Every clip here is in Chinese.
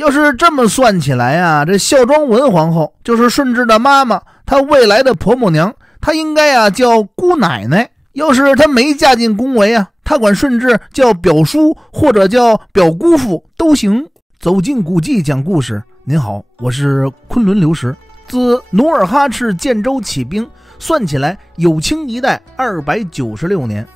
要是这么算起来呀，这孝庄文皇后就是顺治的妈妈，她未来的婆母娘，她应该呀叫姑奶奶。要是她没嫁进宫闱啊，她管顺治叫表叔或者叫表姑父都行。走进古迹讲故事，您好，我是昆仑刘石。自努尔哈赤建州起兵，算起来有清一代二百九十六年，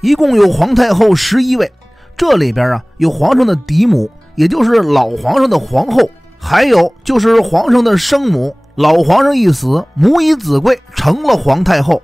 一共有皇太后十一位。这里边啊有皇上的嫡母。也就是老皇上的皇后，还有就是皇上的生母。老皇上一死，母以子贵，成了皇太后。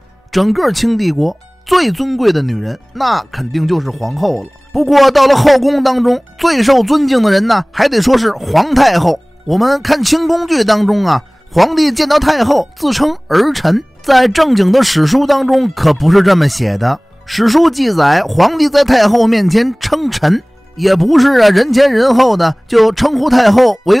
整个清帝国最尊贵的女人，那肯定就是皇后了。不过到了后宫当中，最受尊敬的人呢，还得说是皇太后。我们看清宫剧当中啊，皇帝见到太后自称儿臣，在正经的史书当中可不是这么写的。史书记载，皇帝在太后面前称臣。也不是啊，人前人后的就称呼太后为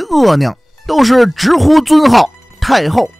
额娘，都是直呼尊号太后。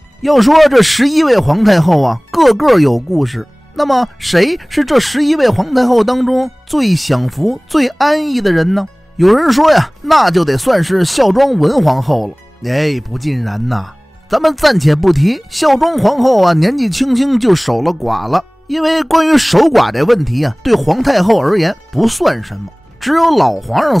要说这十一位皇太后啊，个个有故事。那么谁是这十一位皇太后当中最享福、最安逸的人呢？有人说呀，那就得算是孝庄文皇后了。哎，不尽然呐。咱们暂且不提孝庄皇后啊，年纪轻轻就守了寡了，因为关于守寡这问题啊，对皇太后而言不算什么。只有老皇上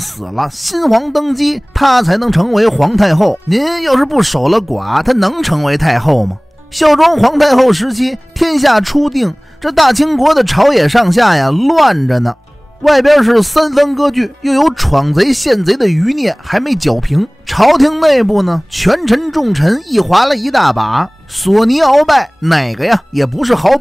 死了，新皇登基，她才能成为皇太后。您要是不守了寡，她能成为太后吗？孝庄皇太后时期，天下初定，这大清国的朝野上下呀，乱着呢。外边是三藩割据，又有闯贼陷贼的余孽还没剿平。朝廷内部呢，权臣重臣一划了一大把，索尼鳌拜哪个呀，也不是好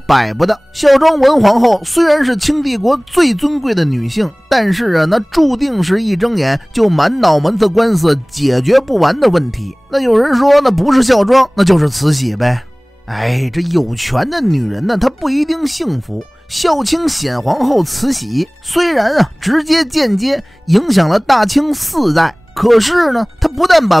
摆布的。孝庄文皇后虽然是清帝国最尊贵的女性，但是啊，那注定是一睁眼就满脑门子官司解决不完的问题。那有人说，那不是孝庄，那就是慈禧呗。哎，这有权的女人呢，她不一定幸福。孝清显皇后慈禧虽然啊直接间接影响了大清四代，可是呢，他不但把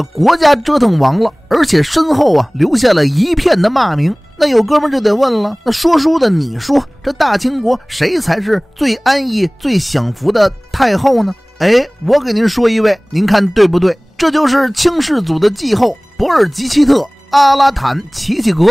国家折腾亡了，而且身后啊留下了一片的骂名。那有哥们就得问了，那说书的你说，这大清国谁才是最安逸、最享福的太后呢？哎，我给您说一位，您看对不对？这就是清世祖的继后博尔济奇特阿拉坦齐齐格。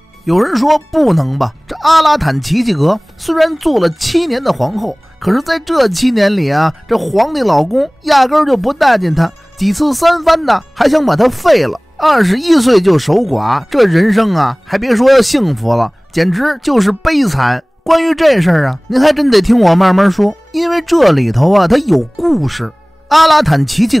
有人说不能吧？这阿拉坦齐齐格虽然做了七年的皇后，可是在这七年里啊，这皇帝老公压根儿就不待见她，几次三番的还想把她废了。二十一岁就守寡，这人生啊，还别说幸福了，简直就是悲惨。关于这事儿啊，您还真得听我慢慢说，因为这里头啊，它有故事。阿拉坦齐齐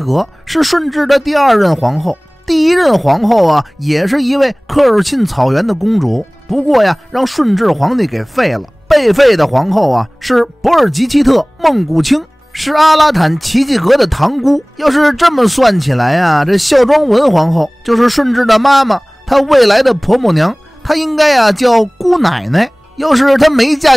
格是顺治的第二任皇后。第一任皇后啊，也是一位科尔沁草原的公主，不过呀，让顺治皇帝给废了。被废的皇后啊，是博尔济奇特孟古青，是阿拉坦齐齐格的堂姑。要是这么算起来呀，这孝庄文皇后就是顺治的妈妈，她未来的婆母娘，她应该呀叫姑奶奶。要是她没嫁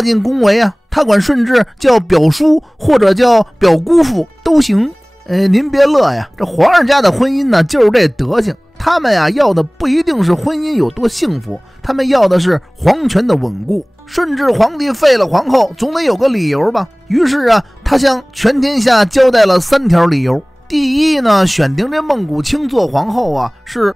进宫闱啊，她管顺治叫表叔或者叫表姑父都行。哎，您别乐呀！这皇上家的婚姻呢，就是这德行。他们呀，要的不一定是婚姻有多幸福，他们要的是皇权的稳固。顺治皇帝废了皇后，总得有个理由吧？于是啊，他向全天下交代了三条理由。第一呢，选定这孟古青做皇后啊，是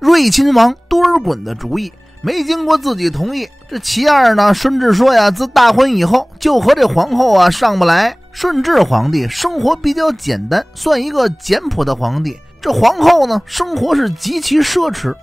睿亲王多尔衮的主意。没经过自己同意，这其二呢？顺治说呀，自大婚以后就和这皇后啊上不来。顺治皇帝生活比较简单，算一个简朴的皇帝。这皇后呢，生活是极其奢侈，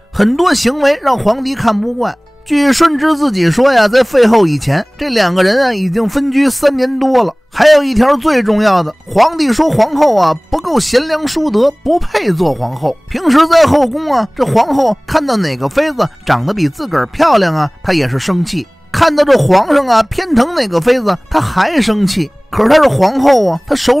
很多行为让皇帝看不惯。据顺治自己说呀，在废后以前，这两个人啊已经分居三年多了。还有一条最重要的，皇帝说皇后啊不够贤良淑德，不配做皇后。平时在后宫啊，这皇后看到哪个妃子长得比自个儿漂亮啊，她也是生气；看到这皇上啊偏疼哪个妃子，她还生气。可是她是皇后啊，她手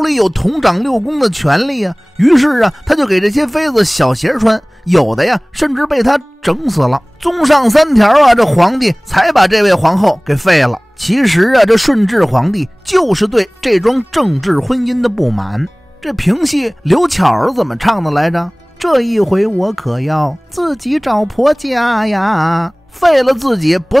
里有统掌六宫的权利啊。于是啊，她就给这些妃子小鞋穿。有的呀，甚至被他整死了。综上三条啊，这皇帝才把这位皇后给废了。其实啊，这顺治皇帝就是对这桩政治婚姻的不满。这评戏刘巧儿怎么唱的来着？这一回我可要自己找婆家呀！废了自己不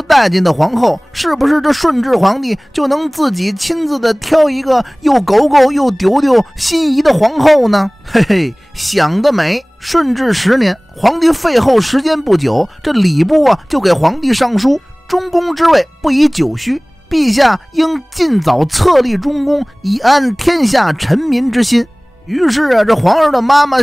待见的皇后，是不是这顺治皇帝就能自己亲自的挑一个又狗狗又丢丢心仪的皇后呢？嘿嘿，想得美！顺治十年，皇帝废后时间不久，这礼部啊就给皇帝上书：中宫之位不宜久虚，陛下应尽早册立中宫，以安天下臣民之心。于是啊，这皇上的妈妈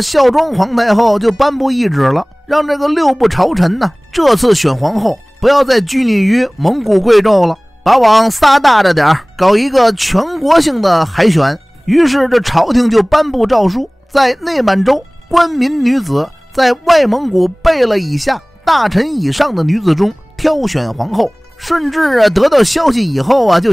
孝庄皇太后就颁布懿旨了，让这个六部朝臣呢，这次选皇后不要再拘泥于蒙古贵胄了，把网撒大着点儿搞一个全国性的海选。于是这朝廷就颁布诏书，在内满洲官民女子，在外蒙古贝勒以下大臣以上的女子中挑选皇后。顺治啊，得到消息以后啊，就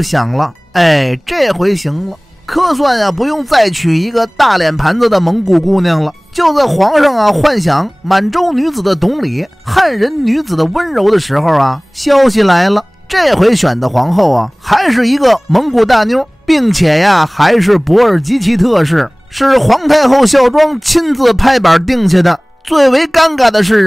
想了，哎，这回行了。可算呀，不用再娶一个大脸盘子的蒙古姑娘了。就在皇上啊幻想满洲女子的懂礼、汉人女子的温柔的时候啊，消息来了，这回选的皇后啊，还是一个蒙古大妞，并且呀，还是博尔济奇特氏，是皇太后孝庄亲自拍板定下的。最为尴尬的是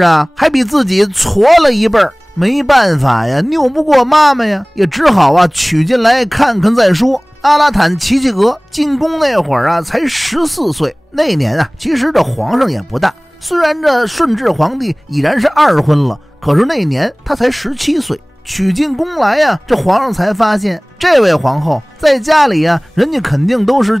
啊，还比自己矬了一辈儿。没办法呀，拗不过妈妈呀，也只好啊娶进来看看再说。阿拉坦齐齐格进宫那会儿啊，才十四岁。那年啊，其实这皇上也不大。虽然这顺治皇帝已然是二婚了，可是那年他才十七岁。娶进宫来呀，这皇上才发现，这位皇后在家里呀，人家肯定都是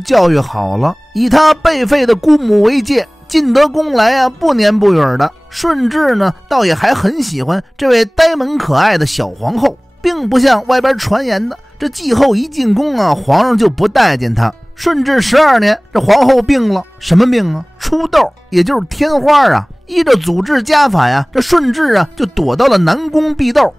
教育好了，以他辈废的姑母为戒。进得宫来呀，不年不语的。顺治呢，倒也还很喜欢这位呆萌可爱的小皇后，并不像外边传言的。这继后一进宫啊，皇上就不待见他。顺治十二年，这皇后病了，什么病啊？出痘，也就是天花啊。依着祖制家法呀，这顺治啊就躲到了南宫避痘，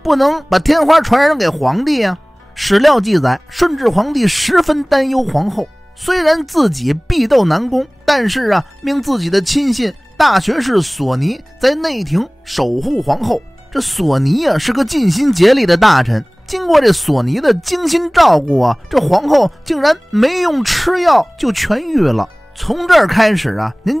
不能把天花传染给皇帝呀。史料记载，顺治皇帝十分担忧皇后，虽然自己避斗南宫，但是啊，命自己的亲信大学士索尼在内廷守护皇后。这索尼啊是个尽心竭力的大臣。经过这索尼的精心照顾啊，这皇后竟然没用吃药就痊愈了。从这儿开始啊，您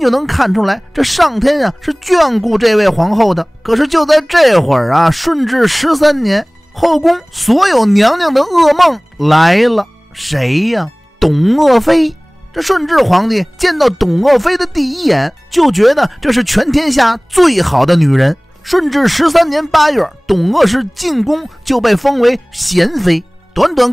就能看出来，这上天呀是眷顾这位皇后的。可是就在这会儿啊，顺治十三年，后宫所有娘娘的噩梦来了。谁呀？董鄂妃。这顺治皇帝见到董鄂妃的第一眼，就觉得这是全天下最好的女人。顺治十三年八月，董鄂氏进宫就被封为贤妃，短短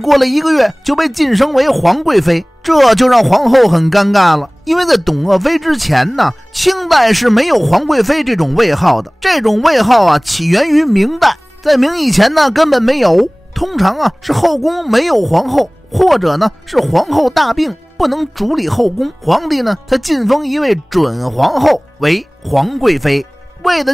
过了一个月就被晋升为皇贵妃，这就让皇后很尴尬了。因为在董鄂妃之前呢，清代是没有皇贵妃这种位号的。这种位号啊，起源于明代，在明以前呢根本没有。通常啊是后宫没有皇后，或者呢是皇后大病不能主理后宫，皇帝呢才晋封一位准皇后为皇贵妃。为的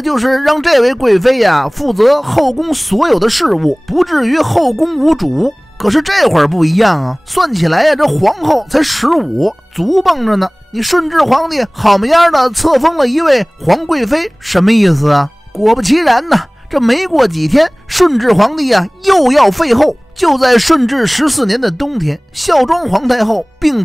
就是让这位贵妃呀负责后宫所有的事务，不至于后宫无主。可是这会儿不一样啊，算起来呀，这皇后才十五，足蹦着呢。你顺治皇帝好么样的册封了一位皇贵妃，什么意思啊？果不其然呢，这没过几天，顺治皇帝啊又要废后。就在顺治十四年的冬天，孝庄皇太后病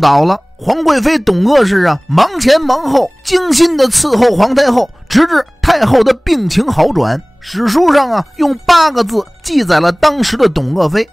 倒了。皇贵妃董鄂氏啊，忙前忙后，精心的伺候皇太后，直至太后的病情好转。史书上啊，用八个字记载了当时的董鄂妃：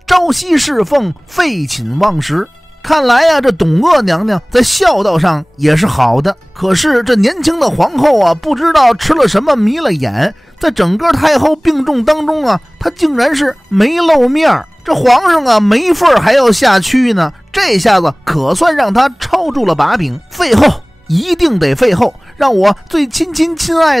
朝夕侍奉，废寝忘食。看来呀，这董鄂娘娘在孝道上也是好的。可是这年轻的皇后啊，不知道吃了什么迷了眼。在整个太后病重当中啊，她竟然是没露面。这皇上啊，没份儿还要下屈呢。这下子可算让他抄住了把柄，废后一定得废后，让我最亲亲亲爱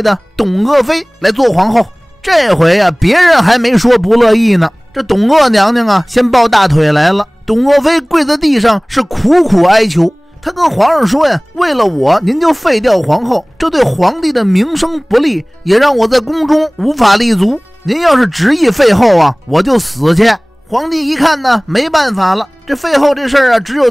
的董鄂妃来做皇后。这回啊，别人还没说不乐意呢，这董鄂娘娘啊，先抱大腿来了。董鄂妃跪在地上是苦苦哀求。她跟皇上说呀：“为了我，您就废掉皇后，这对皇帝的名声不利，也让我在宫中无法立足。您要是执意废后啊，我就死去。”皇帝一看呢，没办法了，这废后这事儿啊，只有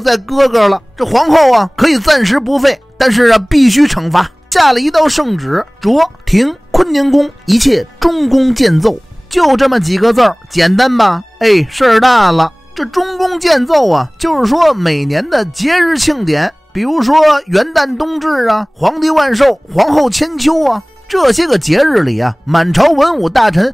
在哥哥了。这皇后啊，可以暂时不废，但是啊，必须惩罚。下了一道圣旨，着停坤宁宫一切中宫建奏，就这么几个字儿，简单吧？哎，事儿大了。这中宫建奏啊，就是说每年的节日庆典，比如说元旦、冬至啊，皇帝万寿、皇后千秋啊，这些个节日里啊，满朝文武大臣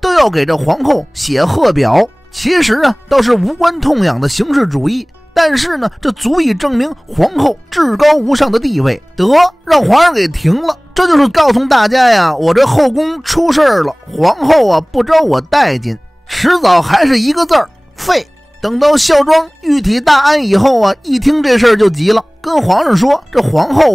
都要给这皇后写贺表。其实啊，倒是无关痛痒的形式主义，但是呢，这足以证明皇后至高无上的地位。得让皇上给停了，这就是告诉大家呀，我这后宫出事儿了，皇后啊不招我待见，迟早还是一个字儿废。等到孝庄玉体大安以后啊，一听这事儿就急了，跟皇上说：“这皇后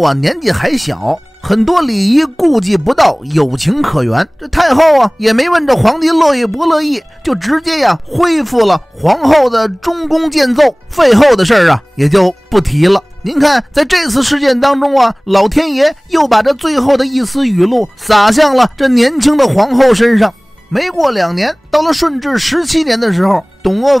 啊年纪还小，很多礼仪顾忌不到，有情可原。”这太后啊也没问这皇帝乐意不乐意，就直接呀恢复了皇后的中宫建奏，废后的事儿啊也就不提了。您看，在这次事件当中啊，老天爷又把这最后的一丝雨露洒向了这年轻的皇后身上。没过两年，到了顺治十七年的时候，董鄂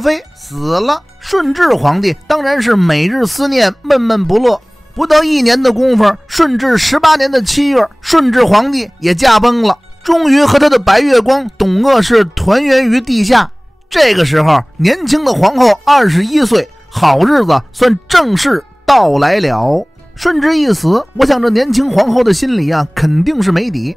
妃死了。顺治皇帝当然是每日思念，闷闷不乐。不到一年的功夫，顺治十八年的七月，顺治皇帝也驾崩了，终于和他的白月光董鄂氏团圆于地下。这个时候，年轻的皇后二十一岁，好日子算正式到来了。顺治一死，我想这年轻皇后的心里啊，肯定是没底。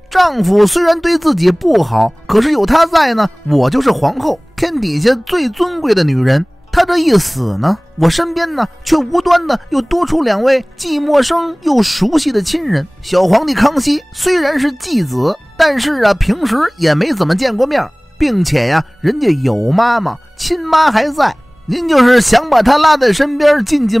丈夫虽然对自己不好，可是有他在呢，我就是皇后，天底下最尊贵的女人。他这一死呢，我身边呢却无端的又多出两位既陌生又熟悉的亲人。小皇帝康熙虽然是继子，但是啊，平时也没怎么见过面，并且呀，人家有妈妈，亲妈还在。您就是想把他拉在身边，尽尽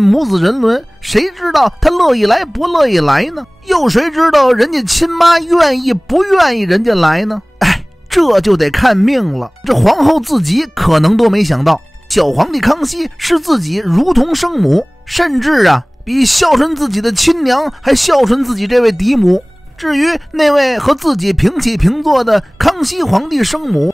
母子人伦，谁知道他乐意来不乐意来呢？又谁知道人家亲妈愿意不愿意人家来呢？哎，这就得看命了。这皇后自己可能都没想到，小皇帝康熙视自己如同生母，甚至啊，比孝顺自己的亲娘还孝顺自己这位嫡母。至于那位和自己平起平坐的康熙皇帝生母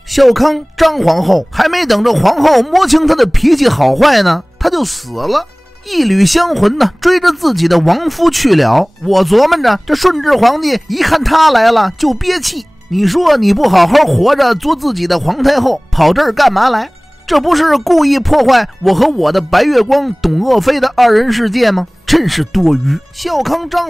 孝康张皇后，还没等着皇后摸清她的脾气好坏呢，她就死了。一缕香魂呢，追着自己的亡夫去了。我琢磨着，这顺治皇帝一看他来了，就憋气。你说你不好好活着，做自己的皇太后，跑这儿干嘛来？这不是故意破坏我和我的白月光董鄂妃的二人世界吗？真是多余。孝康张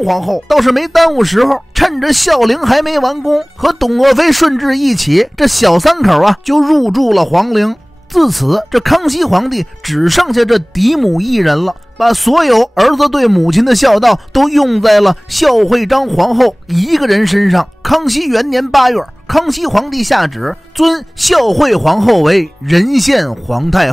皇后倒是没耽误时候，趁着孝陵还没完工，和董鄂妃顺治一起，这小三口啊就入住了皇陵。自此，这康熙皇帝只剩下这嫡母一人了，把所有儿子对母亲的孝道都用在了孝惠章皇后一个人身上。康熙元年八月，康熙皇帝下旨尊孝惠皇后为仁献皇太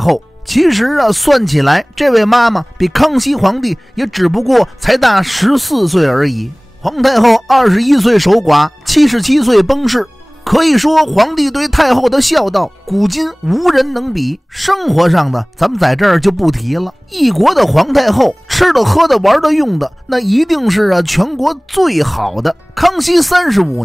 后。其实啊，算起来，这位妈妈比康熙皇帝也只不过才大十四岁而已。皇太后二十一岁守寡，七十七岁崩逝，可以说皇帝对太后的孝道，古今无人能比。生活上的，咱们在这儿就不提了。一国的皇太后，吃的、喝的、玩的、用的，那一定是啊全国最好的。康熙三十五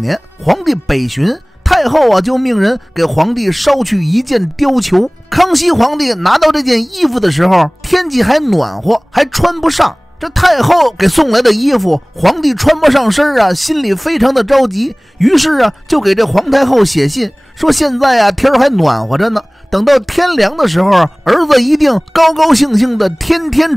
年，皇帝北巡。太后啊，就命人给皇帝捎去一件貂裘。康熙皇帝拿到这件衣服的时候，天气还暖和，还穿不上。这太后给送来的衣服，皇帝穿不上身啊，心里非常的着急。于是啊，就给这皇太后写信说：“现在啊，天还暖和着呢，等到天凉的时候，儿子一定高高兴兴的天天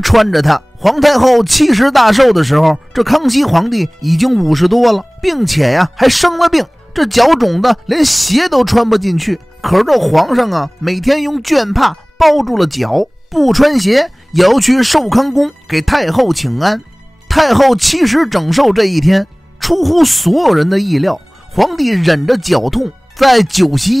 穿着它。”皇太后七十大寿的时候，这康熙皇帝已经五十多了，并且呀，还生了病。这脚肿的连鞋都穿不进去，可是这皇上啊，每天用绢帕包住了脚，不穿鞋也要去寿康宫给太后请安。太后七十整寿这一天，出乎所有人的意料，皇帝忍着脚痛，在酒席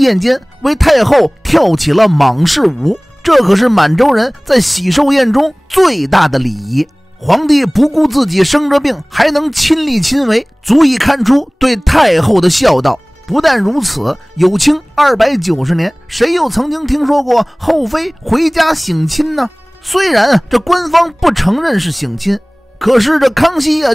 宴间为太后跳起了蟒式舞，这可是满洲人在喜寿宴中最大的礼仪。皇帝不顾自己生着病，还能亲力亲为，足以看出对太后的孝道。不但如此，有清二百九十年，谁又曾经听说过后妃回家省亲呢？虽然这官方不承认是省亲，可是这康熙啊，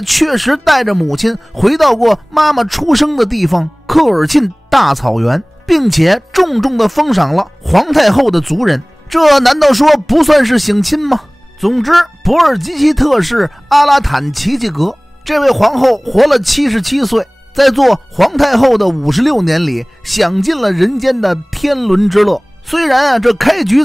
确实带着母亲回到过妈妈出生的地方科尔沁大草原，并且重重的封赏了皇太后的族人。这难道说不算是省亲吗？总之，博尔基奇特氏阿拉坦奇吉格这位皇后活了七十七岁，在做皇太后的五十六年里，享尽了人间的天伦之乐。虽然啊，这开局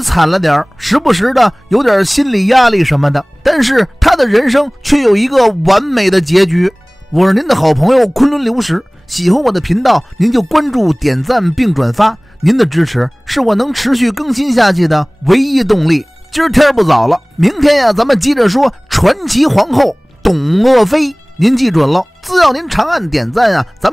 惨了点儿，时不时的有点心理压力什么的，但是他的人生却有一个完美的结局。我是您的好朋友昆仑流石，喜欢我的频道，您就关注、点赞并转发，您的支持是我能持续更新下去的唯一动力。今儿天不早了，明天呀，咱们接着说传奇皇后董鄂妃。您记准了，只要您长按点赞啊，咱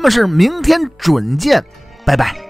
们是明天准见，拜拜。